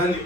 कोंढाली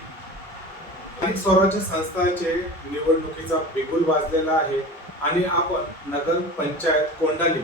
स्थानिक स्वराज्य संस्थांचे निवडणुकीचा बिगुल वाजलेला आहे आणि आपण नगर पंचायत कोंडाली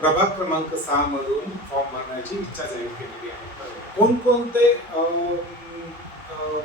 प्रभाग क्रमांक सहा मधून फॉर्म भरण्याची इच्छा जाहीर केलेली आहे. कोणकोणते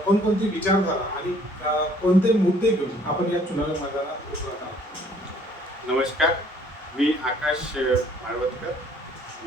कोणकोणती विचारधारा आणि कोणते मुद्दे घेऊन आपण या चुनावी मैदानात उतरत आहोत? नमस्कार मी आकाश माळवतकर.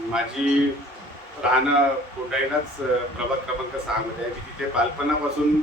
माझी राहणं कोंडाईलाच प्रभाग क्रमांक सहामध्ये आहे. मी तिथे बालपणापासून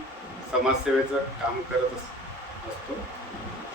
समाजसेवेचं काम करत अस- असतो.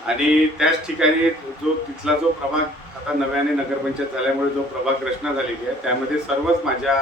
आणि त्याच ठिकाणी जो तिथला जो प्रभाग आता नव्याने नगरपंचायत झाल्यामुळे जो प्रभाग रचना झालेली आहे त्यामध्ये सर्वच माझ्या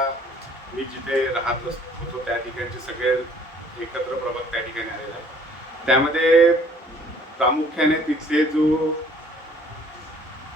मी जिथे राहत होतो त्या ठिकाणचे सगळे एकत्र प्रभाग त्या ठिकाणी आलेला आहे त्यामध्ये प्रामुख्याने तिथले जो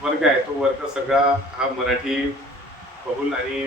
वर्ग आहे तो वर्ग सगळा हा मराठी बहुल आणि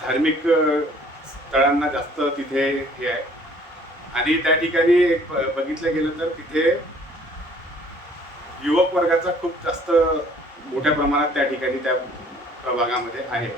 धार्मिक स्थळांना जास्त तिथे हे आहे. आणि त्या ठिकाणी एक बघितलं गेलं तर तिथे युवक वर्गाचा खूप जास्त मोठ्या प्रमाणात त्या ठिकाणी त्या प्रभागामध्ये आहे.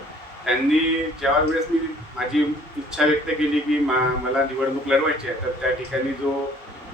त्यांनी ज्या वेळेस मी माझी इच्छा व्यक्त केली की मा मला निवडणूक लढवायची आहे तर त्या ठिकाणी जो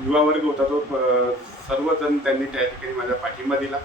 युवा वर्ग होता तो सर्वजण त्यांनी त्या ठिकाणी माझा पाठिंबा दिला.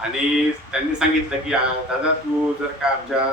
आणि त्यांनी सांगितलं की दादा तू जर का आमच्या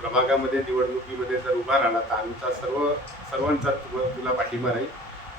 प्रभागामध्ये निवडणुकीमध्ये जर उभा राहिला तर आमचा सर्व सर्वांचा तुला तुला पाठिंबा राहील.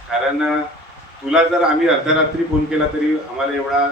कारण तुला जर आम्ही अर्धरात्री फोन केला तरी आम्हाला एवढा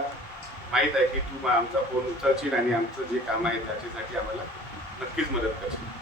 माहीत आहे की तू आमचा फोन उचलशील आणि आमचं जे काम आहे त्याच्यासाठी आम्हाला नक्कीच मदत करशील.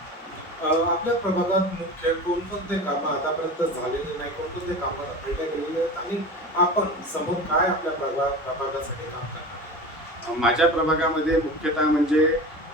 आपल्या प्रभागात मुख्य कोणकोणते कामं आतापर्यंत झालेले नाही? कोणकोणते कामं रखडल्या गेलेले आहेत? आणि आपण समोर काय आपल्या प्रभाग प्रभागासाठी काम करणार? माझ्या प्रभागामध्ये मुख्यतः म्हणजे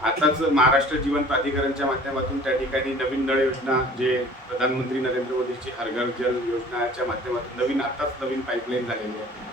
आताच महाराष्ट्र जीवन प्राधिकरणच्या माध्यमातून त्या ठिकाणी नवीन नळ योजना जे प्रधानमंत्री नरेंद्र मोदीची हर घर जल योजनाच्या माध्यमातून नवीन आताच नवीन पाईपलाईन झालेली आहे.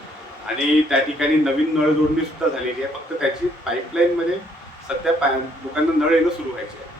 आणि त्या ठिकाणी नवीन नळ जोडणी सुद्धा झालेली आहे. फक्त त्याची पाईपलाईनमध्ये सध्या पाय लोकांना नळ येणं सुरू व्हायचे आहे.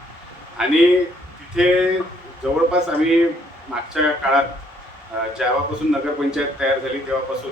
आणि तिथे जवळपास आम्ही मागच्या काळात जेव्हापासून नगरपंचायत तयार झाली तेव्हापासून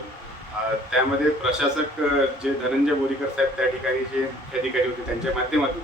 त्यामध्ये प्रशासक जे धनंजय बोरीकर साहेब त्या ठिकाणी जे मुख्य अधिकारी होते त्यांच्या माध्यमातून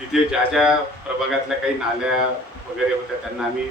तिथे ज्या ज्या प्रभागातल्या काही नाल्या वगैरे होत्या त्यांना आम्ही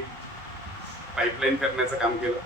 पाईपलाईन करण्याचं काम केलं.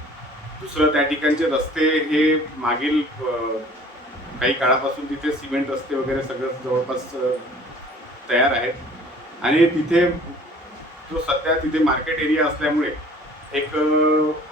दुसरं त्या ठिकाणचे रस्ते हे मागील काही काळापासून तिथे सिमेंट रस्ते वगैरे सगळं जवळपास तयार आहेत. आणि तिथे जो सध्या तिथे मार्केट एरिया असल्यामुळे एक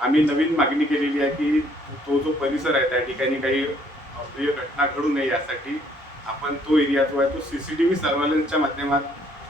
आम्ही नवीन मागणी केलेली आहे की तो जो परिसर आहे त्या ठिकाणी काही अप्रिय घटना घडू नये यासाठी आपण तो एरिया जो आहे तो सी सी टी व्ही सर्व्हायलन्सच्या माध्यमात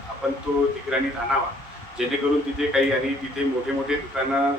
आपण तो निगराणीत आणावा. जेणेकरून तिथे काही आणि तिथे मोठे मोठे दुकानं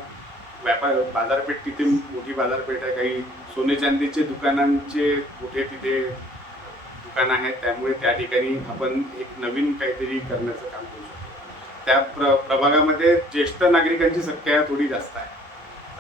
व्यापार बाजारपेठ तिथे मोठी बाजारपेठ आहे काही सोने चांदीचे दुकानांचे मोठे तिथे दुकानं आहेत. त्यामुळे त्या ठिकाणी आपण एक नवीन काहीतरी करण्याचं काम करू शकतो. त्या प्र प्रभागामध्ये ज्येष्ठ नागरिकांची संख्या थोडी जास्त आहे.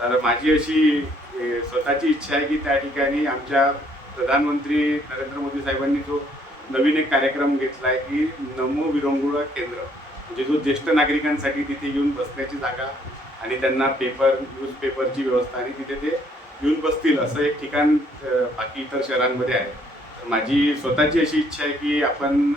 तर माझी अशी स्वतःची इच्छा आहे की त्या ठिकाणी आमच्या प्रधानमंत्री नरेंद्र मोदी साहेबांनी जो नवीन एक कार्यक्रम घेतला आहे की नमो विरंगुळा केंद्र. म्हणजे जो ज्येष्ठ नागरिकांसाठी तिथे येऊन बसण्याची जागा आणि त्यांना पेपर न्यूजपेपरची व्यवस्था आणि तिथे ते येऊन बसतील असं एक ठिकाण बाकी इतर शहरांमध्ये आहे. तर माझी स्वतःची अशी इच्छा आहे की आपण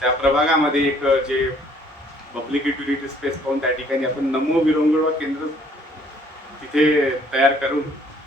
त्या प्रभागामध्ये एक जे पब्लिक युटिलिटी स्पेस पाहून त्या ठिकाणी आपण नमो विरंगुळा केंद्र तिथे तयार करून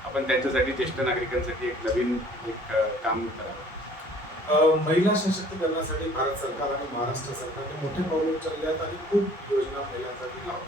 आपण त्यांच्यासाठी ज्येष्ठ नागरिकांसाठी एक नवीन एक काम करावं. महिला सशक्तीकरणासाठी भारत सरकार आणि महाराष्ट्र सरकारने मोठे पाऊल उचलले आहेत आणि खूप योजना महिलांसाठी लावली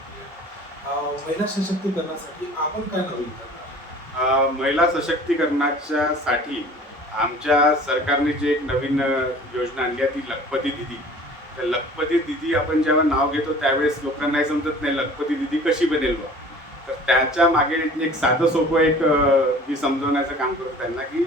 महिला सशक्तीकरणासाठी आपण काय नवीन करणार? महिला सशक्तीकरणाच्या साठी आमच्या सरकारने जे एक नवीन योजना आणली आहे ती लखपती दिदी. तर लखपती दिदी आपण जेव्हा नाव घेतो त्यावेळेस लोकांनाही समजत नाही लखपती दिदी कशी बनेल बा तर त्याच्यामागे एक साधं सोपं एक मी समजवण्याचं काम करतो त्यांना की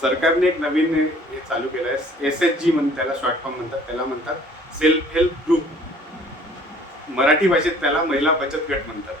सरकारने एक नवीन हे चालू केलं आहे एस एच जी म्हणतात त्याला शॉर्ट फॉर्म म्हणतात त्याला म्हणतात सेल्फ हेल्प ग्रुप मराठी भाषेत त्याला महिला बचत गट म्हणतात.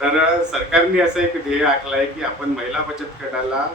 तर सरकारने असं एक ध्येय आखलं आहे की आपण महिला बचत गटाला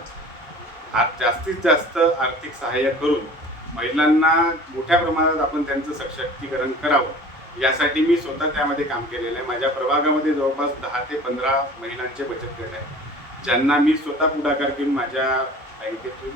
जास्तीत जास्त आर्थिक सहाय्य करून महिलांना मोठ्या प्रमाणात आपण त्यांचं सशक्तीकरण करावं. यासाठी मी स्वतः त्यामध्ये काम केलेलं आहे. माझ्या प्रभागामध्ये जवळपास दहा ते पंधरा महिलांचे बचत गट आहे ज्यांना मी स्वतः पुढाकार घेऊन माझ्या बँकेतून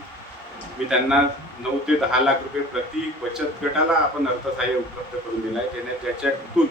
मी त्यांना नऊ ते दहा लाख रुपये प्रति बचत गटाला आपण अर्थसहाय्य उपलब्ध करून दिलं आहे. ज्याने ज्याच्यातून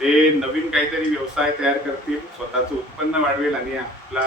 ते नवीन काहीतरी व्यवसाय तयार करतील स्वतःचं उत्पन्न वाढवेल आणि आपला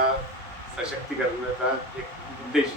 सशक्तीकरणाचा एक उद्देश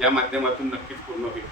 या माध्यमातून नक्कीच पूर्ण होईल.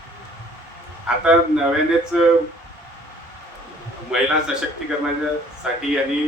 आता नव्यानेच महिला सशक्तीकरणाच्यासाठी आणि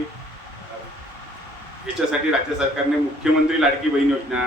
याच्यासाठी राज्य सरकारने मुख्यमंत्री लाडकी बहीण योजना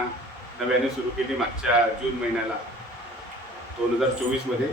नव्याने सुरू केली मागच्या जून महिन्याला दोन हजार चोवीसमध्ये.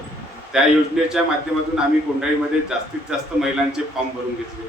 त्या योजनेच्या माध्यमातून आम्ही कोंढाळीमध्ये जास्तीत जास्त महिलांचे फॉर्म भरून घेतले.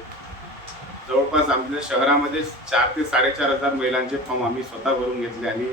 जवळपास आमच्या शहरामध्ये चार ते साडेचार हजार महिलांचे फॉर्म आम्ही स्वतः भरून घेतले आणि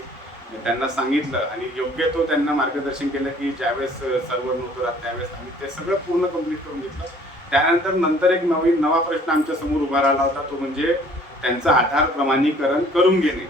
त्यांना सांगितलं आणि योग्य तो त्यांना मार्गदर्शन केलं की ज्यावेळेस सर्व्हर नव्हतं राहत त्यावेळेस आम्ही ते सगळं पूर्ण कंप्लीट करून घेतलं. त्यानंतर नंतर एक नवीन नवा प्रश्न आमच्यासमोर उभा राहिला होता तो म्हणजे त्यांचं आधार प्रमाणीकरण करून घेणे.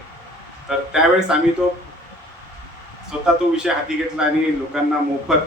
तर त्यावेळेस आम्ही तो स्वतः तो विषय हाती घेतला आणि लोकांना मोफत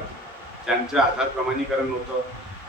ज्यांचं आधार प्रमाणीकरण होतं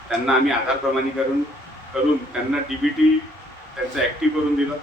त्यांना आम्ही आधार प्रमाणीकरण करून त्यांना डी बी टी त्यांचं ॲक्टिव्ह करून दिलं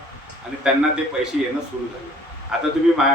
आणि त्यांना ते पैसे येणं सुरू झाले. आता तुम्ही मा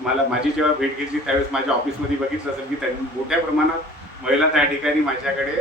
मला माझी जेव्हा भेट घेतली त्यावेळेस माझ्या ऑफिसमध्ये बघितलं असेल की त्यांनी मोठ्या प्रमाणात महिला त्या ठिकाणी माझ्याकडे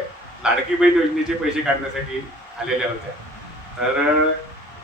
लाडकी बहीण योजनेचे पैसे काढण्यासाठी आलेल्या होत्या. तर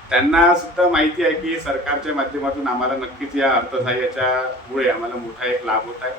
त्यांना सुद्धा माहिती आहे की सरकारच्या माध्यमातून आम्हाला नक्कीच या अर्थसहाय्याच्यामुळे आम्हाला मोठा एक लाभ होत आहे.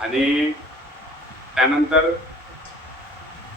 आणि त्यानंतर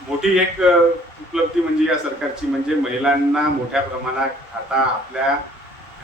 मोठी एक उपलब्धी म्हणजे या सरकारची म्हणजे महिलांना मोठ्या प्रमाणात आता आपल्या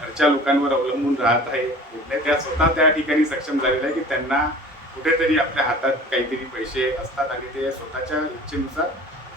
घरच्या लोकांवर अवलंबून राहत आहे. म्हणजे त्या स्वतः त्या ठिकाणी सक्षम झालेल्या आहे की त्यांना कुठेतरी आपल्या हातात काहीतरी पैसे असतात आणि ते स्वतःच्या इच्छेनुसार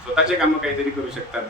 स्वतःचे कामं काहीतरी करू शकतात.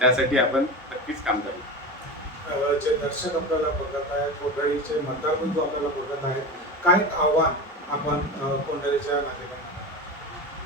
त्यासाठी आपण नक्कीच काम करू. जे दर्शक आपल्याला बघत आहेत कोंढाळीचे मतदारबंधू आपल्याला बघत आहेत काय आव्हान आपण अ, कोंढाळीच्या नागरिकांना?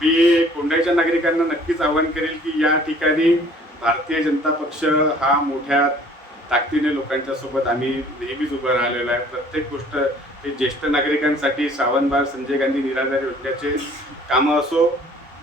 मी कोंढाईच्या नागरिकांना नक्कीच आवाहन करेल की या ठिकाणी भारतीय जनता पक्ष हा मोठ्या ताकदीने लोकांच्या सोबत आम्ही नेहमीच उभं राहिलेलो आहे. प्रत्येक गोष्ट ते ज्येष्ठ नागरिकांसाठी श्रावणबाळ संजय गांधी निराधार योजनेचे कामं असो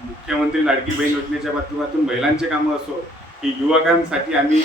मुख्यमंत्री लाडकी बहीण योजनेच्या माध्यमातून महिलांचे कामं असो की युवकांसाठी आम्ही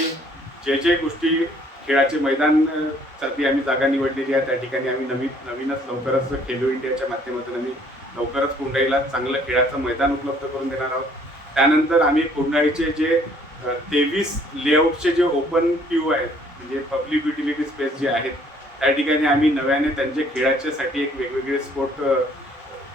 जे जे गोष्टी खेळाचे मैदानसाठी आम्ही जागा निवडलेली आहे त्या ठिकाणी आम्ही नवीन नवीनच लवकरच खेलो इंडियाच्या माध्यमातून आम्ही लवकरच कोंढाईला चांगलं खेळाचं मैदान उपलब्ध करून देणार आहोत. त्यानंतर आम्ही कोंढाईचे जे तेवीस लेआउटचे जे ओपन क्यू आहेत म्हणजे पब्लिक युटिलिटी स्पेस जे आहेत त्या ठिकाणी आम्ही नव्याने त्यांच्या खेळाच्यासाठी एक वेगवेगळे स्पोर्ट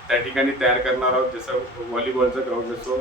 त्या ठिकाणी तयार करणार आहोत. जसं व्हॉलीबॉलचं ग्राउंड असो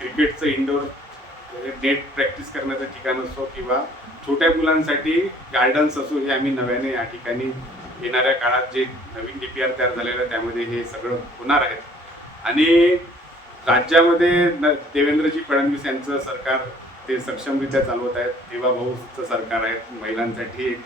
क्रिकेटचं इंडोर म्हणजे नेट प्रॅक्टिस करण्याचं ठिकाण असो किंवा छोट्या मुलांसाठी गार्डन्स असो हे आम्ही नव्याने या ठिकाणी येणाऱ्या काळात जे नवीन डी पी आर तयार झालेलं आहे त्यामध्ये हे सगळं होणार आहे. आणि राज्यामध्ये न- देवेंद्रजी फडणवीस यांचं सरकार ते सक्षमरित्या चालवत आहेत. तेव्हा भाऊचं सरकार आहे महिलांसाठी एक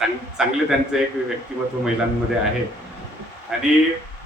चांग चांगले त्यांचं एक व्यक्तिमत्व महिलांमध्ये आहे. आणि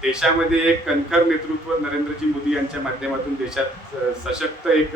देशामध्ये एक कणखर नेतृत्व नरेंद्रजी मोदी यांच्या माध्यमातून देशात सशक्त एक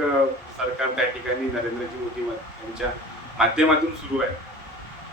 सरकार त्या ठिकाणी नरेंद्रजी मोदी यांच्या माध्यमातून सुरू आहे.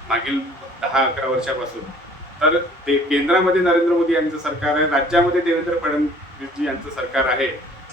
मागील दहा अकरा वर्षापासून. तर ते केंद्रामध्ये नरेंद्र मोदी यांचं सरकार आहे राज्यामध्ये देवेंद्र फडणवीसजी यांचं सरकार आहे.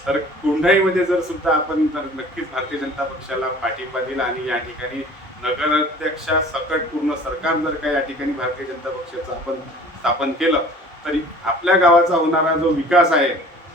तर कोंढाईमध्ये जर सुद्धा आपण तर नक्कीच भारतीय जनता पक्षाला पाठिंबा दिला आणि या ठिकाणी नगराध्यक्षा सकट पूर्ण सरकार जर का या ठिकाणी भारतीय जनता पक्षाचं आपण स्थापन केलं तरी आपल्या गावाचा होणारा जो विकास आहे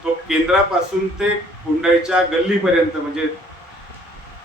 तो केंद्रापासून ते कुंडाईच्या गल्लीपर्यंत म्हणजे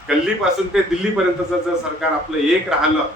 गल्लीपासून ते दिल्लीपर्यंतचं जर सरकार आपलं एक राहिलं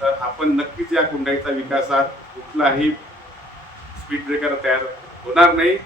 तर आपण नक्कीच या कुंडाईचा विकासात कुठलाही स्पीड ब्रेकर तयार होणार नाही.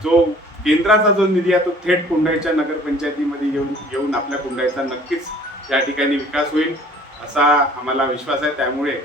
जो केंद्राचा जो निधी आहे तो थेट कुंडाईच्या नगरपंचायतीमध्ये येऊन येऊन आपल्या कुंडाईचा नक्कीच या ठिकाणी विकास होईल. असा आम्हाला विश्वास आहे. त्यामुळे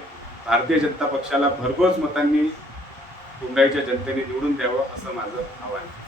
भारतीय जनता पक्षाला भरघोस मतांनी कुंडाईच्या जनतेने निवडून द्यावं असं माझं आव्हान आहे.